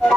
Look,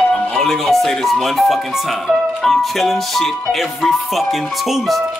I'm only gonna say this one fucking time. I'm killing shit every fucking Tuesday.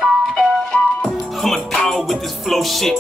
I'm a dog with this flow shit.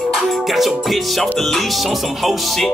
Got your bitch off the leash on some hoe shit.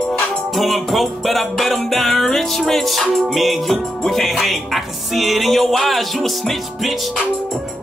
Going broke, but I bet I'm down rich, rich. Me and you, we can't hang. I can see it in your eyes. You a snitch, bitch.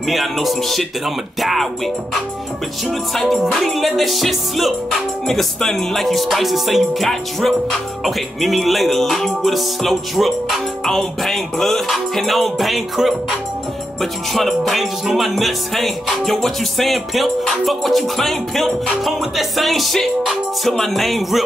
Me, I know some shit that I'ma die with. But you the type to really let that shit slip. Nigga stunning like you spicy, say you got drip. Okay, meet me later, leave you with a slow drip. I don't bang blood, and I don't bang crip. But you tryna bang, just know my nuts hang. Yo, what you saying, pimp? Fuck what you claim, pimp. I'm with that same shit till my name rip.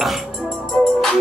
Uh.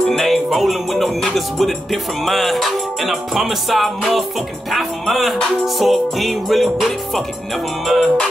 And I ain't rolling with no niggas with a different mind. And I promise I'll motherfucking die for mine. So if you ain't really with it, fuck it, never mind.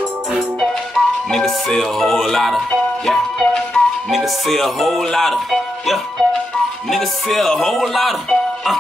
Niggas say a whole lot of. Niggas say a whole lot of, yeah. Niggas say a whole lot of, uh.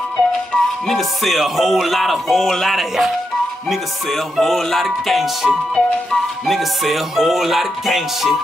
Niggas say a whole lot of, whole lot of, yeah. Niggas say a whole lot of gang shit. Niggas say a whole lot of gang shit.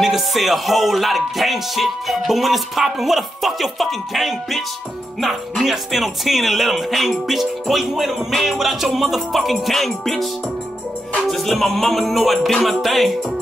Niggas say a whole lot of gang shit. But when it's poppin', what the fuck your fucking gang, bitch? Nah, me, I stand on 10 and let them hang, bitch. Boy, you ain't a man without your motherfucking gang, bitch. Just let my mama know I did my thing.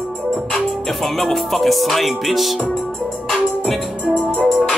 If I'm ever fucking slain, bitch. Nigga.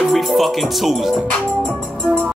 Every fucking Tuesday.